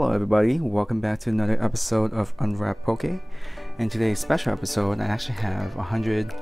Hello everybody, welcome back to another episode of Unwrapped Poke. In today's special episode, I actually have 100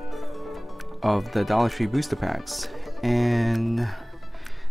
of the Dollar Tree booster packs. And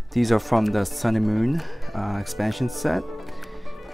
these are from the Sun and Moon uh, expansion set.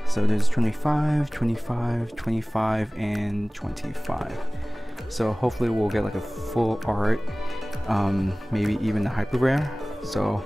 So there's 25, 25, 25, and 25. So hopefully we'll get like a full art, um, maybe even a hyper rare. So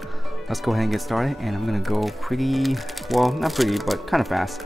let's go ahead and get started and I'm gonna go pretty well not pretty but kind of fast.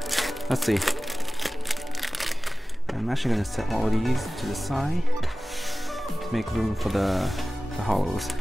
Let's see. I'm actually gonna set all these to the side to make room for the, the holos.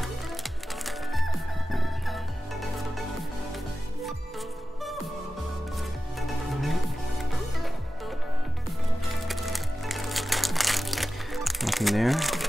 Nothing there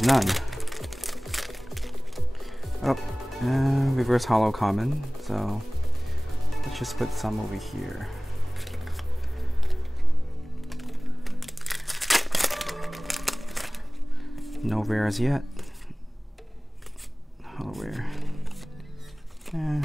have none. Oh, uh, reverse holo common, so let's just put some over here. No rares yet. Holo rare. Eh.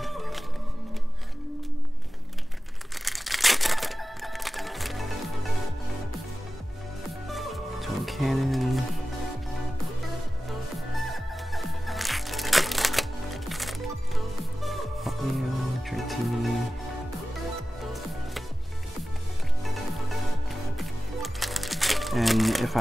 Cannon.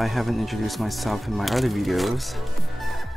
I haven't introduced myself in my other videos,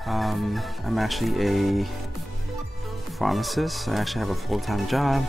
um, I'm actually a pharmacist. I actually have a full-time job.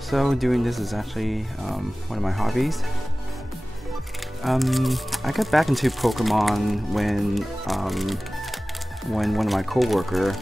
So doing this is actually um, one of my hobbies. Um, I got back into Pokemon when um, when one of my coworker,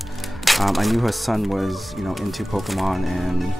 um, I knew her son was you know into Pokemon and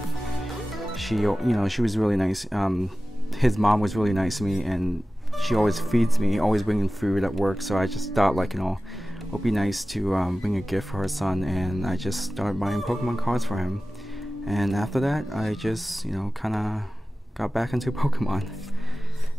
she you know she was really nice. Um, his mom was really nice to me and she always feeds me, always bringing food at work. So I just thought like you know it would be nice to um, bring a gift for her son and I just started buying Pokemon cards for him. And after that I just you know kinda got back into Pokemon.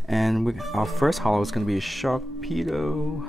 And we, our first holo is going to be Sharpedo.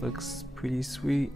Looks pretty sweet.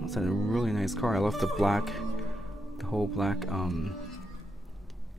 That's a really nice card. I love the black the whole black um,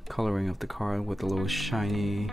coloring of the card with the little shiny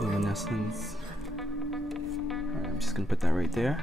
luminescence right, I'm just gonna put that right there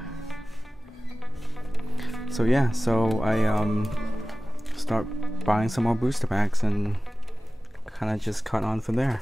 so yeah, so I um, start buying some more booster packs and kind of just cut on from there.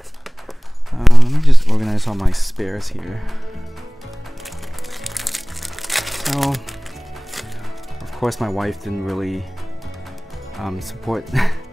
Uh, let me just organize all my spares here. So, of course, my wife didn't really um, support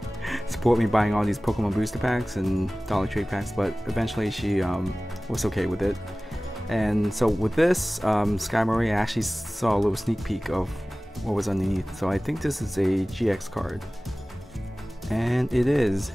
support me buying all these Pokemon booster packs and Dollar Tree packs, but eventually she um, was okay with it. And so with this, um, Sky Marie, I actually saw a little sneak peek of what was underneath. So I think this is a GX card. And it is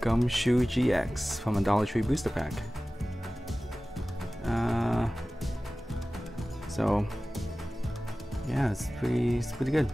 Gumshoe GX from a Dollar Tree booster pack. Uh, so yeah, it's pretty, it's pretty good.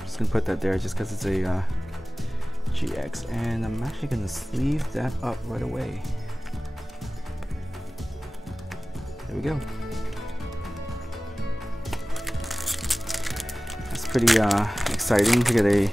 just gonna put that there just because it's a uh, GX, and I'm actually gonna sleeve that up right away. We go. That's pretty uh, exciting to get a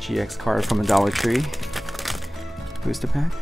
GX card from a Dollar Tree booster pack.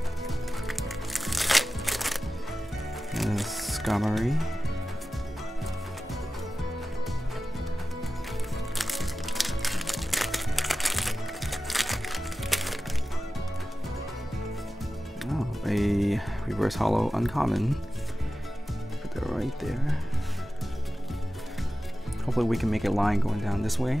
This way.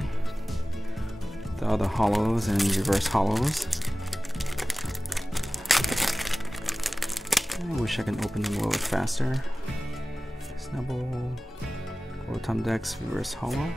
The other holos and reverse holos. I wish I can open them a little faster. Snubbull, Rotom Dex Reverse Holo.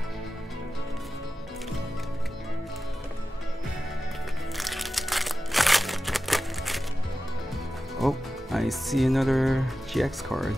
Oh, I see another GX card.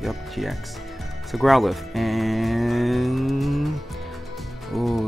Yup, GX. So Growlithe and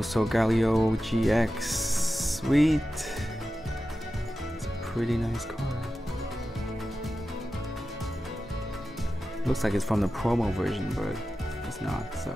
Solgaleo GX. Sweet. It's a pretty nice card. Looks like it's from the promo version, but it's not. So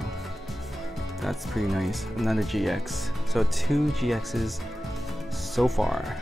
that's pretty nice. Another GX. So two GXs so far.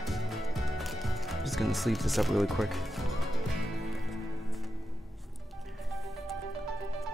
Just gonna sleep this up really quick.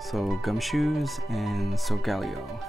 So Gumshoos and Solgaleo.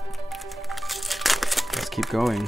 Keep going.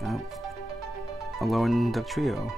Yep. Alolan Dugtrio.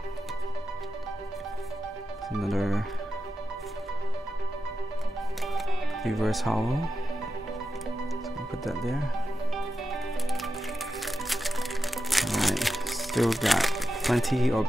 Another reverse holo. So put that there. Alright, still got plenty of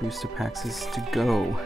booster packs to go.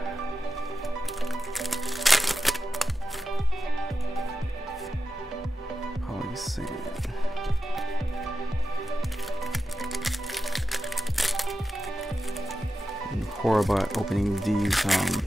At opening these um,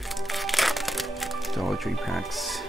Dollar Tree packs.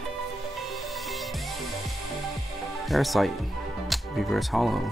Parasect, Reverse Holo.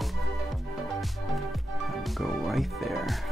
Go right there.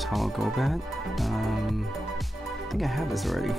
Reverse Holo Golbat. Um, I think I have this already.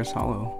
Reverse holo.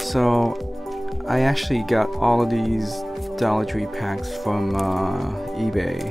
So, I actually got all of these Dollar Tree packs from uh, eBay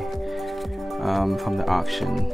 um, from the auction.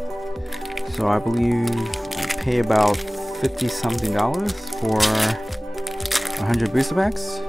So I believe I pay about 50 something dollars for 100 booster packs,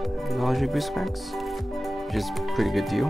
Tree booster packs, which is a pretty good deal.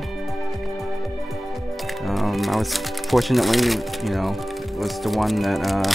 Um, I was fortunately, you know, was the one that uh,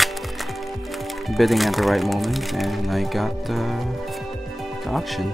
bidding at the right moment, and I got uh, the auction.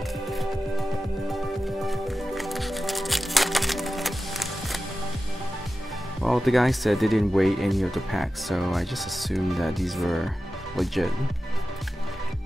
The guy said they didn't weigh any of the packs, so I just assumed that these were legit.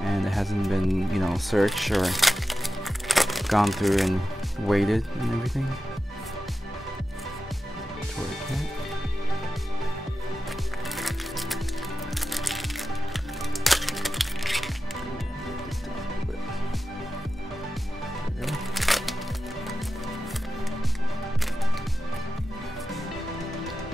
And it hasn't been, you know, searched or gone through and weighted and everything.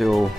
Still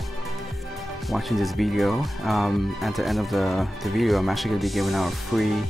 watching this video, um, at the end of the, the video, I'm actually going to be giving out a free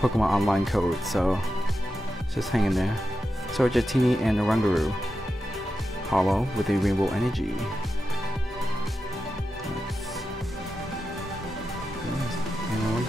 Pokemon Online code, so just hang in there. So Jatini and Rangaroo, Holo with a Rainbow Energy. And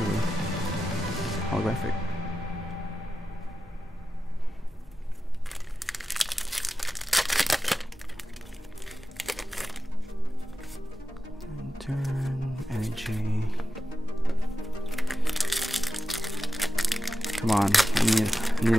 Holographic.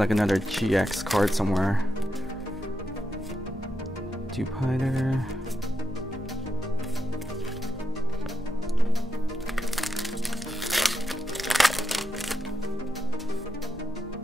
like another GX card somewhere. Dewpider.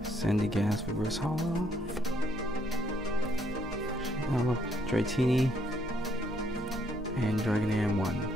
Sandy Gas, Reverse Holo. Shinala, Dratini. And Dragonair 1.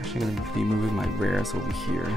Actually, I'm gonna be moving my rares over here.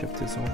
Shift this over.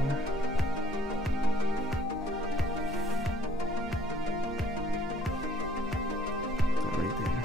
Right there.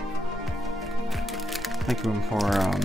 Make room for um,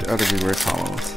the other reverse holos.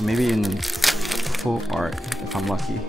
Maybe in full art if I'm lucky.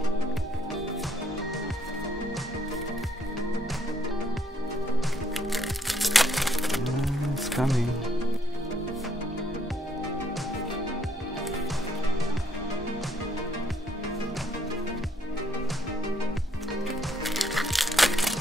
Uh, it's coming.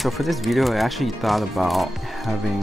so for this video I actually thought about having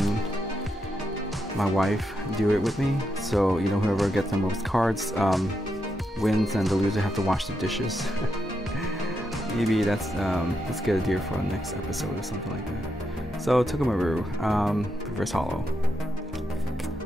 my wife do it with me so you know whoever gets the most cards um, wins and the loser have to wash the dishes. Maybe that's um, let's get a deal for the next episode or something like that. So Togedemaru um, reverse holo.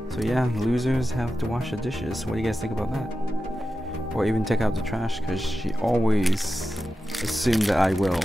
So yeah losers have to wash the dishes. What do you guys think about that? Or even take out the trash because she always assumed that I will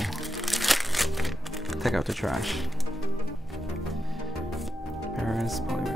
Take out the trash. Paras, probably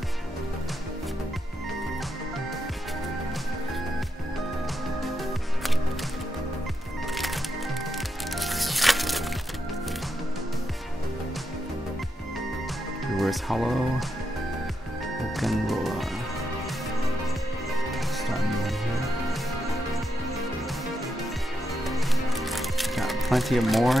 plenty of more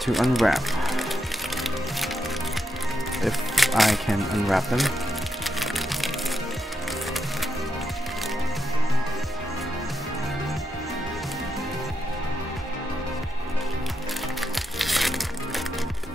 to unwrap. If I can unwrap them.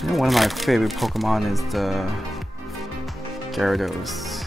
You know, one of my favorite Pokemon is the Gyarados.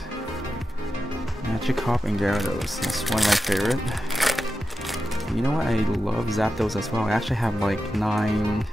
Magikarp and Gyarados. That's one of my favorite. You know what? I love Zapdos as well. I actually have like nine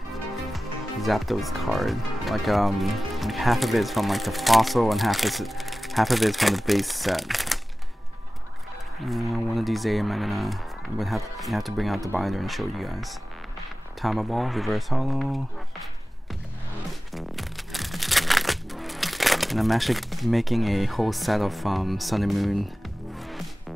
Zapdos card. Like um, like half of it is from like the fossil and half is half of it is from the base set. Uh, one of these days, I'm gonna I'm gonna have have to bring out the binder and show you guys. Timer ball, reverse holo. And I'm actually making a whole set of um, Sun and Moon.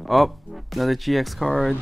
Oh, another GX card.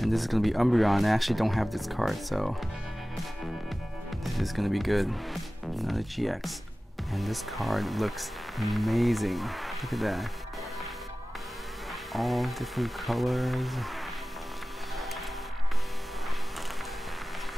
And this is going to be Umbreon. I actually don't have this card, so this is going to be good. Another GX. And this card looks amazing. Look at that. All different colors.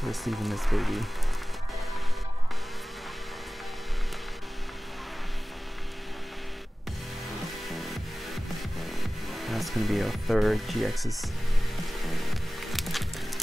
Let's this baby. That's gonna be a third GX's.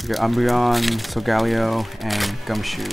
We got Umbreon, Solgaleo, and Gumshoe.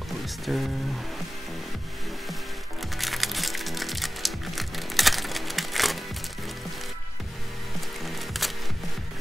Cloyster.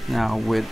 Now with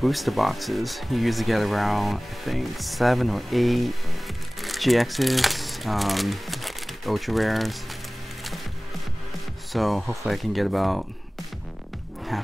booster boxes, you usually get around I think seven or eight GXs. Um, ultra rares. So hopefully I can get about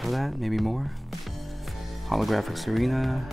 of that, maybe more. Holographic Serena.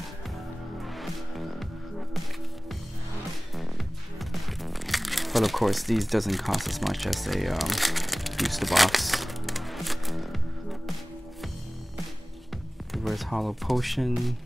But of course, these doesn't cost as much as a um, booster box. Reverse Holo Potion.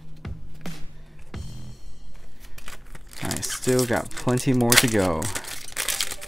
I still got plenty more to go.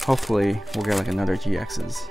Hopefully, we'll get like another GXs.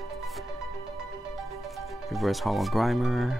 Reverse Holo Grimer.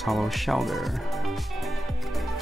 Holo Shellder.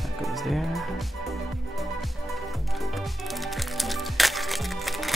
That goes there.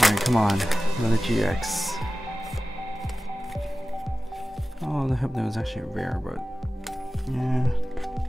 Alright, come on. Another GX. Oh, the Hypno is actually rare, but yeah,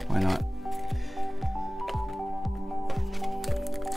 why not?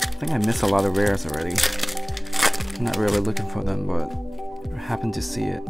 I think I missed a lot of rares already. I'm not really looking for them, but I happened to see it.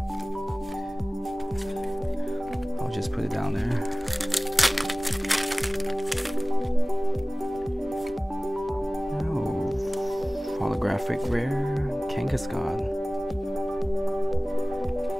I'll just put it down there. Kangaskhan.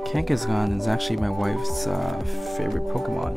Kangaskhan is actually my wife's uh, favorite Pokemon.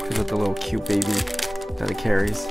Because of the little cute baby that it carries.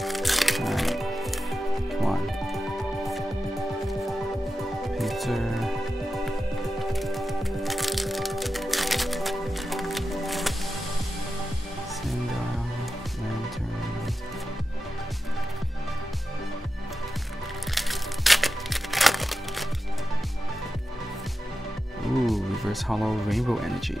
Holo Rainbow Energy.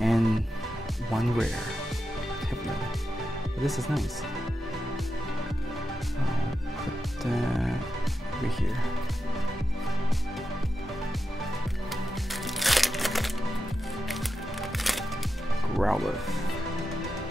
And one rare. Hypno. This is nice. I'll put that over here. Growlithe.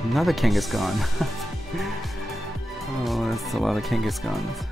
Another Kangaskhan. oh, that's a lot of Kangaskhan's.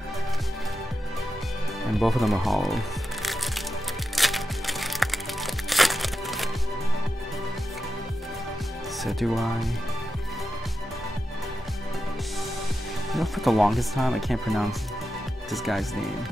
And both of them are holo. do I? You know, for the longest time, I can't pronounce this guy's name.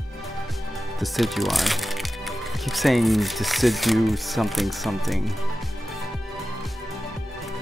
Decidueye. I keep saying Decidu something something.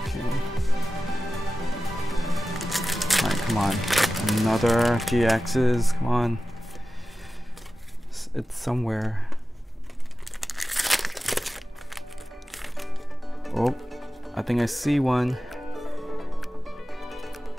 Okay. Alright, come on. Another GXs, come on. It's somewhere. Oh. I think I see one.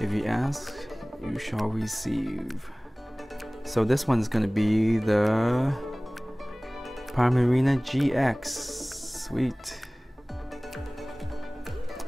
If you ask, you shall receive. So this one's gonna be the Primarina GX. Sweet.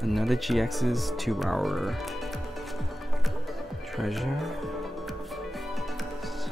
Another GX's two hour treasure. So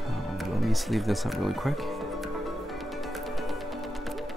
let me sleeve this up really quick.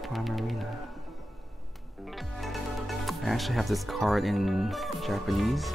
Primarina. Actually have this card in Japanese,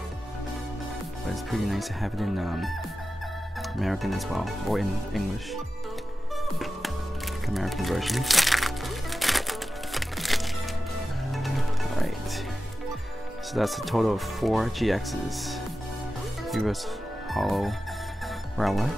but it's pretty nice to have it in um, American as well, or in English. American version. Alright. So that's a total of four GXs. Reverse Holo Rowlet.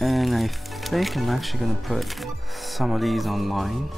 And I I'm actually gonna put some of these online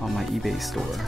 on my eBay store.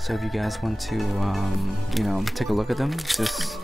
So if you guys want to, um, you know, take a look at them, just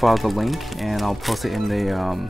follow the link and I'll post it in the, um,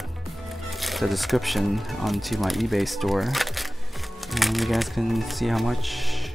the description onto my eBay store. And you guys can see how much,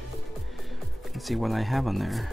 see what I have on there.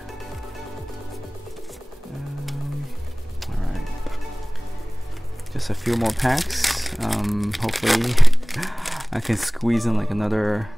Um, Alright. Just a few more packs. Um, hopefully I can squeeze in like another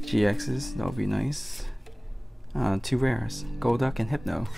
GXs. That would be nice. Uh, two rares. Golduck and Hypno.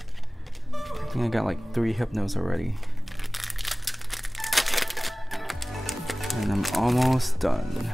I think I got like three Hypnos already. And I'm almost done.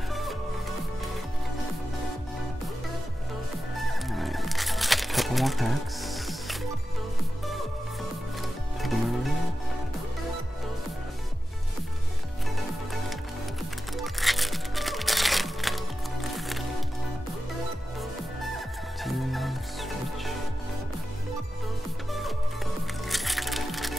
Couple more packs.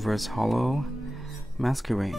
Reverse Holo Masquerain.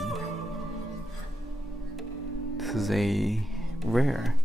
This is a rare.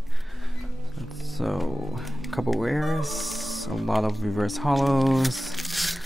So, a couple rares, a lot of reverse holos,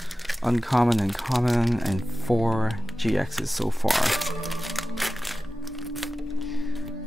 uncommon and common, and four GXs so far.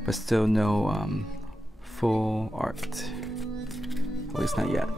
But still no um, full art. At least not yet.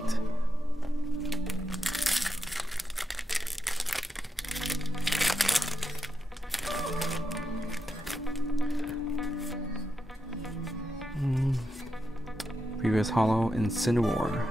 Previous holo Incineroar.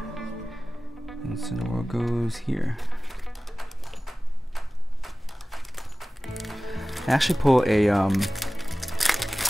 Incineroar goes here. I actually pulled a, um,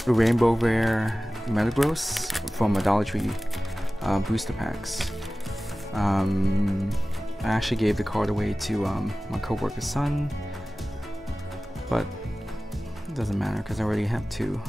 rainbow rare Metagross from a Dollar Tree uh, booster packs. Um, I actually gave the card away to um, my co-worker's son, but it doesn't matter because I already have two.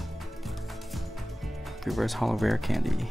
Reverse Holo Rare Candy.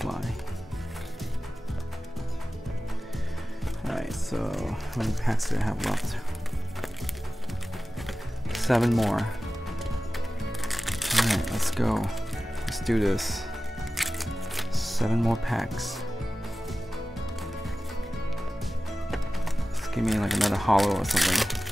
Cutiefly. Alright, so how many packs do I have left? Seven more. Alright, let's go. Let's do this. Seven more packs. Just give me like another holo or something.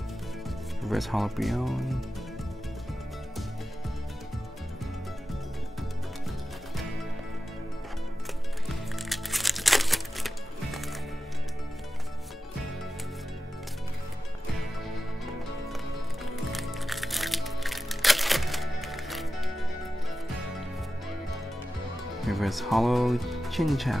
Holo Chinchou.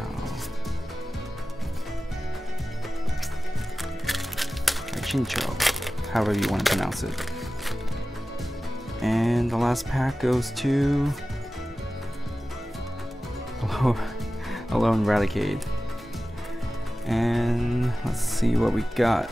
Chinchou however you want to pronounce it. And the last pack goes to Alolan Raticate. And let's see what we got.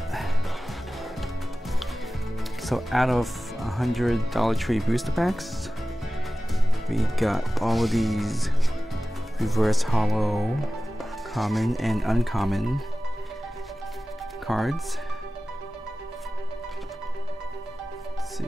So out of 100 Dollar Tree booster packs, we got all of these reverse holo, common and uncommon cards. see.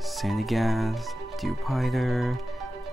Sandygast, Dewpider,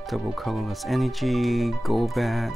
Double Colorless Energy, Golbat,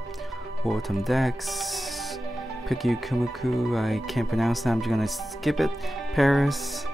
Rotom Dex, Pikyu Kumuku, I can't pronounce that, I'm just gonna skip it, Paras,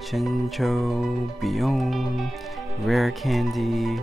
Chinchou, Bion, Rare Candy,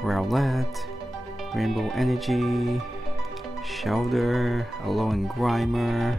Rowlet, Rainbow Energy, Shellder, Alolan Grimer,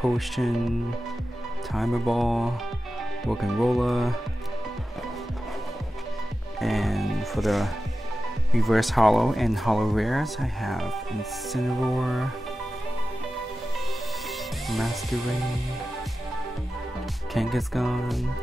Potion, Timer Ball, Roller, and for the reverse holo and holo rares I have Incineroar, Masquerain, Kangaskhan,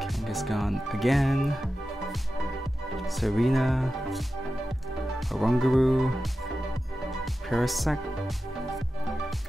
Kangaskhan again, Serena, Oranguru, Parasect,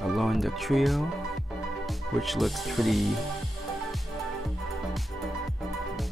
Alolan Trio, which looks pretty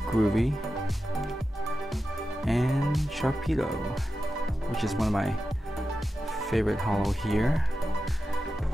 groovy and Sharpedo, which is one of my favorite holo here.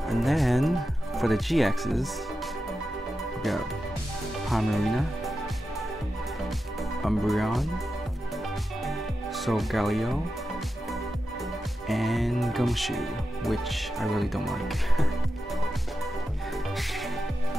And then for the GXs, we got Primarina, Umbreon, Solgaleo, and Gumshoe, which I really don't like.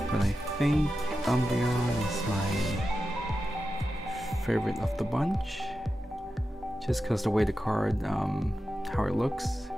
but I think Umbreon is my favorite of the bunch just because the way the card um, how it looks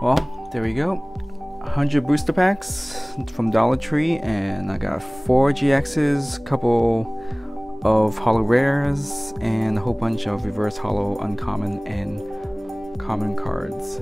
well there we go 100 booster packs from Dollar Tree and I got four GXs a couple of holo rares and a whole bunch of reverse holo uncommon and common cards.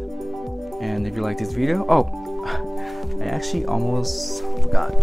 And if you like this video oh I actually almost forgot.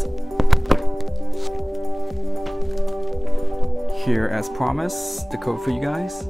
Here as promised the code for you guys.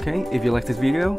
Okay if you like this video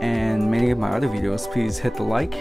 and many of my other videos please hit the like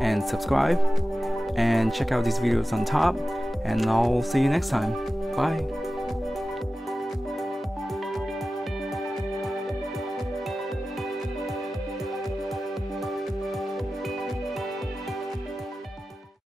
and subscribe. And check out these videos on top. And I'll see you next time. Bye